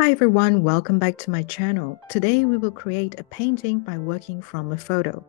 Hi everyone, welcome back to my channel. Today we will create a painting by working from a photo.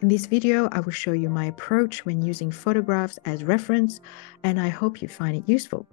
In this video, I will show you my approach when using photographs as reference and I hope you find it useful.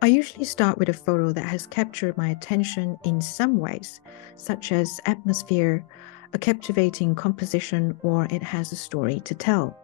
I usually start with a photo that has captured my attention in some ways, such as atmosphere, a captivating composition, or it has a story to tell.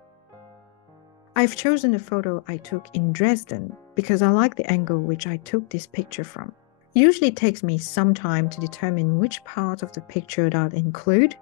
I've chosen a photo I took in Dresden because I like the angle which I took this picture from. Usually takes me some time to determine which part of the picture I'll include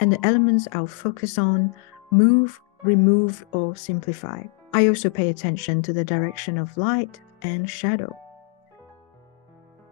and the elements I'll focus on, move, remove, or simplify. I also pay attention to the direction of light and shadow.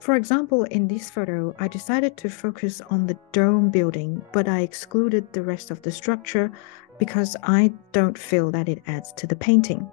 For example, in this photo, I decided to focus on the dome building, but I excluded the rest of the structure because I don't feel that it adds to the painting.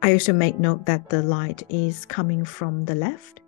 I also make note that the light is coming from the left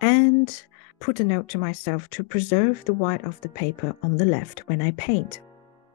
and put a note to myself to preserve the white of the paper on the left when I paint.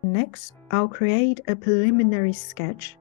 Next, I'll create a preliminary sketch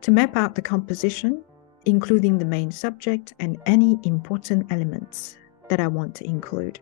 to map out the composition, including the main subject and any important elements that I want to include.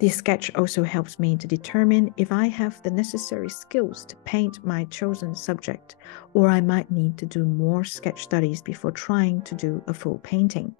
This sketch also helps me to determine if I have the necessary skills to paint my chosen subject, or I might need to do more sketch studies before trying to do a full painting.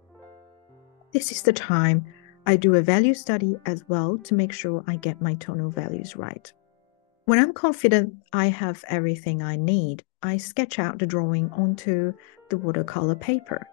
This is the time I do a value study as well to make sure I get my tonal values right. When I'm confident I have everything I need, I sketch out the drawing onto the watercolor paper.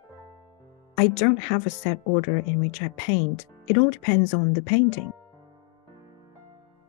I don't have a set order in which I paint, it all depends on the painting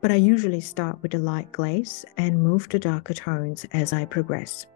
but I usually start with a light glaze and move to darker tones as I progress.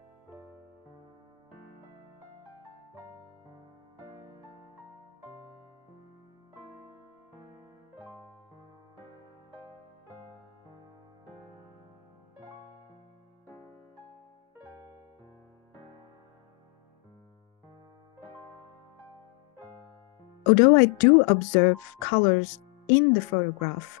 Although I do observe colors in the photograph,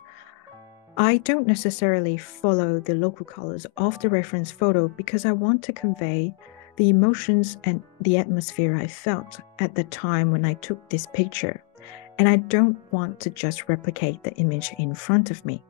I don't necessarily follow the local colors of the reference photo because I want to convey the emotions and the atmosphere I felt at the time when I took this picture. And I don't want to just replicate the image in front of me.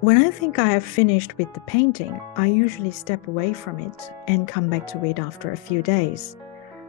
When I think I have finished with the painting, I usually step away from it and come back to it after a few days.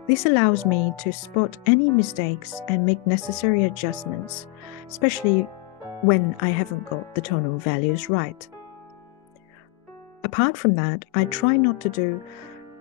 This allows me to spot any mistakes and make necessary adjustments, especially when I haven't got the tonal values right. Apart from that, I try not to do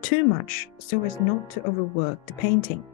too much so as not to overwork the painting.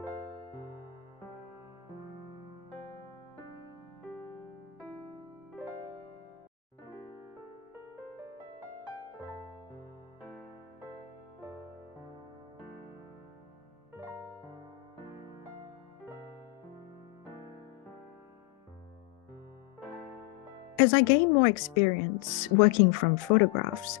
As I gain more experience working from photographs,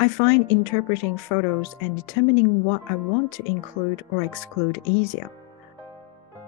I find interpreting photos and determining what I want to include or exclude easier.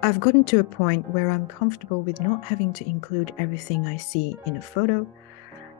I've gotten to a point where I'm comfortable with not having to include everything I see in a photo,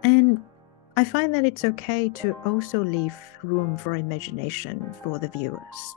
and I find that it's okay to also leave room for imagination for the viewers.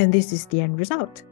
And this is the end result.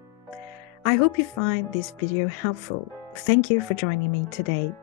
I hope you find this video helpful. Thank you for joining me today.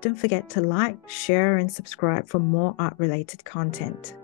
Don't forget to like, share, and subscribe for more art related content.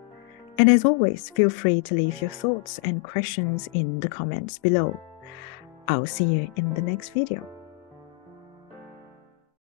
And as always, feel free to leave your thoughts and questions in the comments below. I'll see you in the next video.